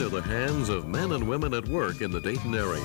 Are the hands of men and women at work in the Dayton area.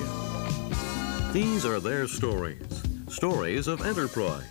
These are their stories, stories of enterprise.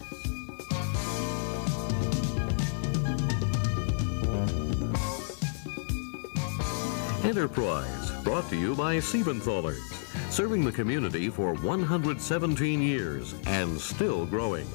Enterprise, brought to you by Siebenthalers, serving the community for 117 years and still growing.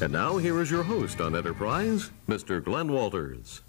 And now here is your host on Enterprise, Mr. Glenn Walters.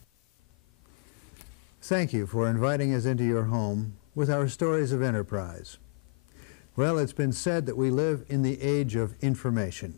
Thank you for inviting us into your home with our stories of enterprise. Well, it's been said that we live in the age of information.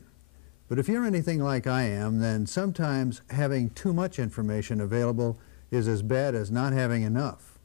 But if you're anything like I am, then sometimes having too much information available is as bad as not having enough.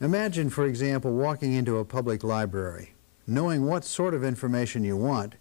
Imagine, for example, walking into a public library, knowing what sort of information you want,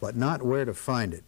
but not where to find it,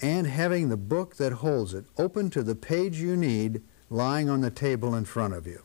and having the book that holds it open to the page you need lying on the table in front of you.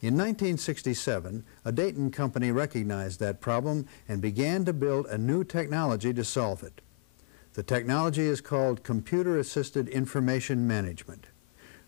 In 1967, a Dayton company recognized that problem and began to build a new technology to solve it. The technology is called Computer Assisted Information Management.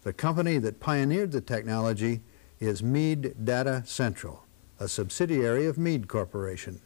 The company that pioneered the technology is Mead Data Central, a subsidiary of Mead Corporation.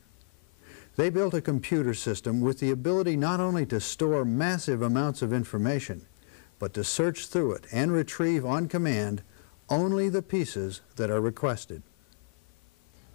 They built a computer system with the ability not only to store massive amounts of information, but to search through it and retrieve on command only the pieces that are requested.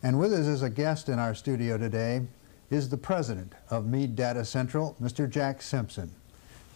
And with us as a guest in our studio today is the president of Mead Data Central, Mr. Jack Simpson.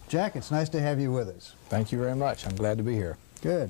Jack, it's nice to have you with us. Thank you very much. I'm glad to be here. Good.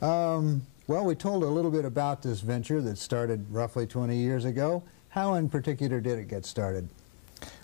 Um, well, we told a little bit about this venture that started roughly 20 years ago. How in particular did it get started?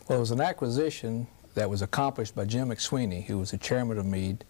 Well, it was an acquisition that was accomplished by Jim McSweeney, who was the chairman of Mead.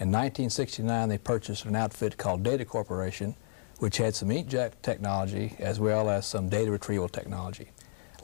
In 1969, they purchased an outfit called Data Corporation, which had some inkjet technology as well as some data retrieval technology.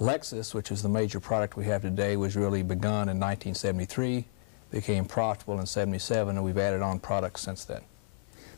Lexis, which is the major product we have today, was really begun in 1973, became profitable in 77, and we've added on products since then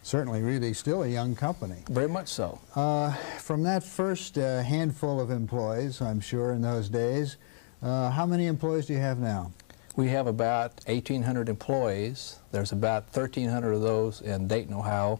certainly really still a young company. Very much so. Uh, from that first uh, handful of employees, I'm sure in those days, uh, how many employees do you have now? We have about 1,800 employees. There's about 1,300 of those in Dayton, Ohio,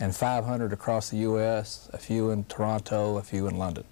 and 500 across the U.S., a few in Toronto, a few in London.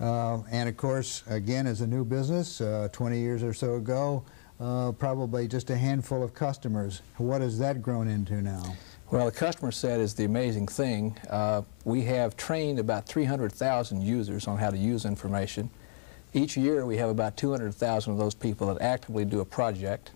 Uh, and of course, again, as a new business, uh, 20 years or so ago, uh, probably just a handful of customers. What has that grown into now? Well, the customer set is the amazing thing. Uh, we have trained about 300,000 users on how to use information. Each year we have about 200,000 of those people that actively do a project.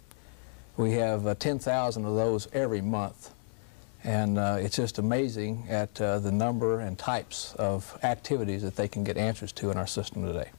We have uh, 10,000 of those every month. And uh, it's just amazing at uh, the number and types of activities that they can get answers to in our system today.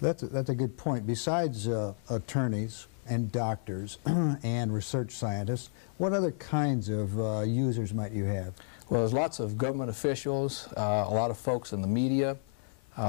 That's a, that's a good point. Besides uh, attorneys, and doctors and research scientists. What other kinds of uh, users might you have? Well, there's lots of government officials, uh, a lot of folks in the media,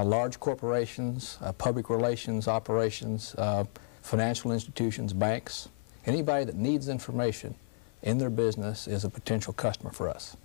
large corporations, uh, public relations operations, uh, financial institutions, banks. Anybody that needs information in their business is a potential customer for us.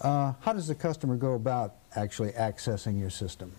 Uh, how does the customer go about actually accessing your system?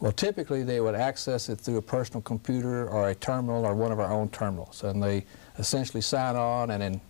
Well, typically they would access it through a personal computer or a terminal or one of our own terminals. And they essentially sign on and in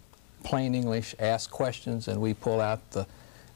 plain English ask questions and we pull out the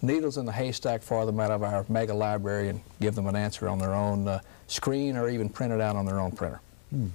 needles in the haystack for them out of our mega library and give them an answer on their own uh, screen or even print it out on their own printer. Hmm.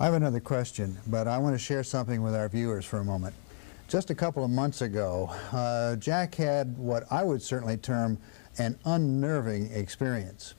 I have another question, but I want to share something with our viewers for a moment. Just a couple of months ago, uh, Jack had what I would certainly term an unnerving experience.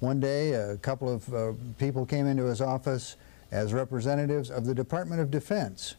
One day, a couple of uh, people came into his office as representatives of the Department of Defense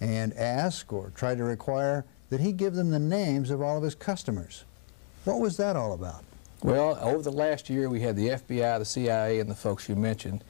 and asked or tried to require that he give them the names of all of his customers. What was that all about? Well, over the last year, we had the FBI, the CIA, and the folks you mentioned.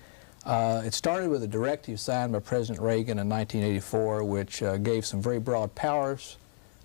Uh, it started with a directive signed by President Reagan in 1984, which uh, gave some very broad powers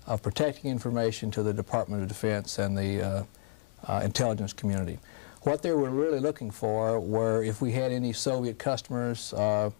of protecting information to the Department of Defense and the uh, uh intelligence community. What they were really looking for were if we had any Soviet customers, uh,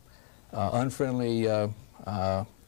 uh, unfriendly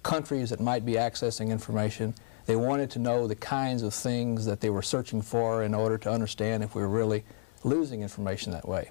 countries that might be accessing information, they wanted to know the kinds of things that they were searching for in order to understand if we were really losing information that way.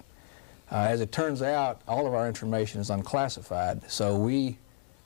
Uh, as it turns out, all of our information is unclassified, so we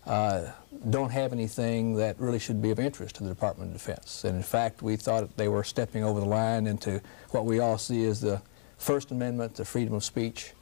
uh, don't have anything that really should be of interest to the Department of Defense. And in fact, we thought they were stepping over the line into what we all see as the First Amendment, the freedom of speech.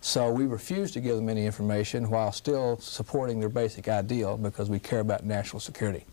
So we refused to give them any information while still supporting their basic ideal because we care about national security.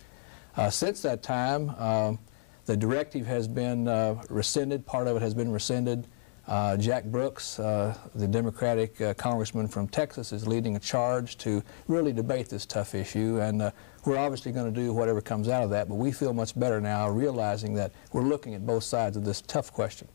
Uh, since that time, um, the directive has been uh, rescinded. Part of it has been rescinded. Uh, Jack Brooks, uh, the Democratic uh, congressman from Texas, is leading a charge to really debate this tough issue, and uh, we're obviously going to do whatever comes out of that, but we feel much better now realizing that we're looking at both sides of this tough question.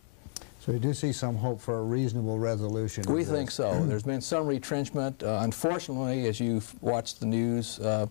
So you do see some hope for a reasonable resolution? We think so. There's been some retrenchment. Uh, unfortunately, as you've watched the news, uh,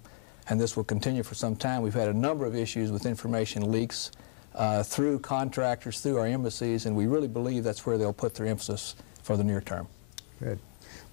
and this will continue for some time, we've had a number of issues with information leaks uh, through contractors, through our embassies, and we really believe that's where they'll put their emphasis for the near term. Good.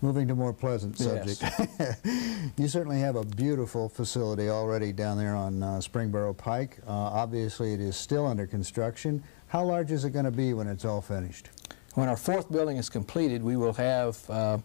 Moving to more pleasant subject. Yes. you certainly have a beautiful facility already down there on uh, Springboro Pike. Uh, obviously, it is still under construction. How large is it going to be when it's all finished? When our fourth building is completed, we will have uh,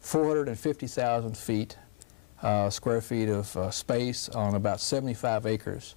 450,000 feet, uh, square feet of uh, space on about 75 acres.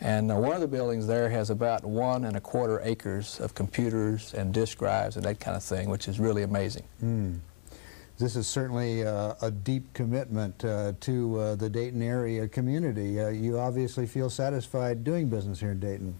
And uh, one of the buildings there has about one and a quarter acres of computers and disk drives and that kind of thing, which is really amazing. Mm. This is certainly uh, a deep commitment uh, to uh, the Dayton area community. Uh, you obviously feel satisfied doing business here in Dayton.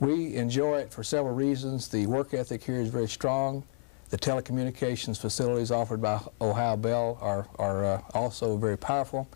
We enjoy it for several reasons. The work ethic here is very strong. The telecommunications facilities offered by Ohio Bell are, are uh, also very powerful.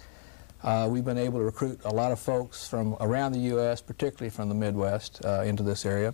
Uh, we've been able to recruit a lot of folks from around the U.S., particularly from the Midwest, uh, into this area.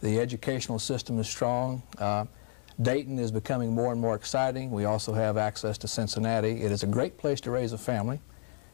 The educational system is strong. Uh, Dayton is becoming more and more exciting. We also have access to Cincinnati. It is a great place to raise a family.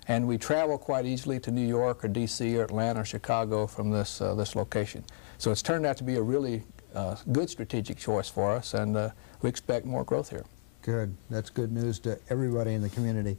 And we travel quite easily to New York or D.C. or Atlanta or Chicago from this, uh, this location. So it's turned out to be a really uh, good strategic choice for us, and uh, we expect more growth here. Good. That's good news to everybody in the community.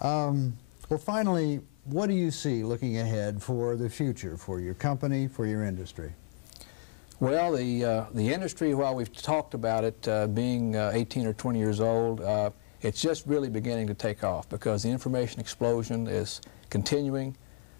Um, well, finally, what do you see looking ahead for the future, for your company, for your industry? Well, the, uh, the industry, while we've talked about it uh, being uh, 18 or 20 years old, uh, it's just really beginning to take off because the information explosion is continuing.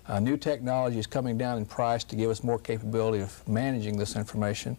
Uh, new technology is coming down in price to give us more capability of managing this information.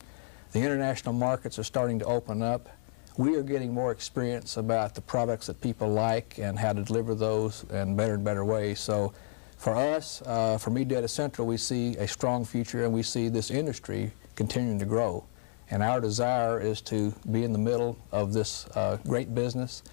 The international markets are starting to open up. We are getting more experience about the products that people like and how to deliver those in better and better ways. So for us, uh, for Mead Data Central, we see a strong future and we see this industry continuing to grow. And our desire is to be in the middle of this uh, great business,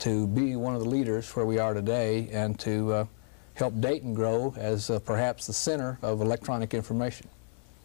to be one of the leaders where we are today, and to uh, help Dayton grow as uh, perhaps the center of electronic information.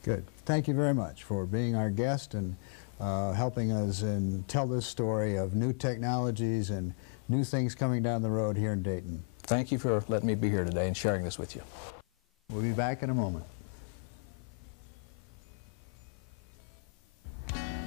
Good. Thank you very much for being our guest and uh, helping us and tell this story of new technologies and new things coming down the road here in Dayton. Thank you for letting me be here today and sharing this with you. We'll be back in a moment.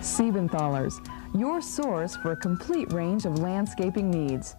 Siebenthalers, your source for a complete range of landscaping needs.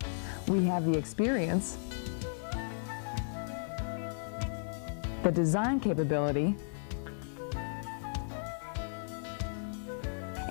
We have the experience, the design capability,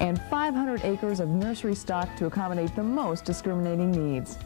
and 500 acres of nursery stock to accommodate the most discriminating needs.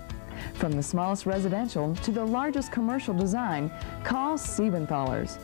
From the smallest residential to the largest commercial design, call Siebenthalers,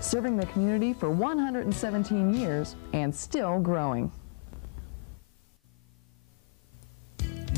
serving the community for 117 years and still growing.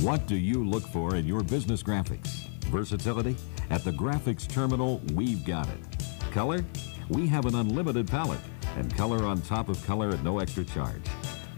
What do you look for in your business graphics? Versatility? At the Graphics Terminal, we've got it. Color? We have an unlimited palette and color on top of color at no extra charge.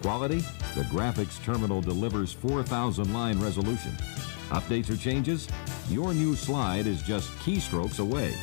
Quality? The Graphics Terminal delivers 4,000 line resolution. Updates or changes? Your new slide is just keystrokes away.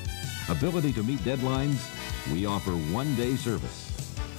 Ability to meet deadlines? We offer one day service.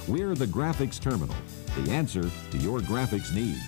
We're the Graphics Terminal, the answer to your graphics needs.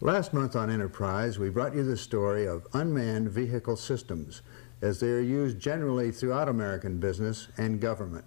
Last month on Enterprise, we brought you the story of unmanned vehicle systems as they are used generally throughout American business and government.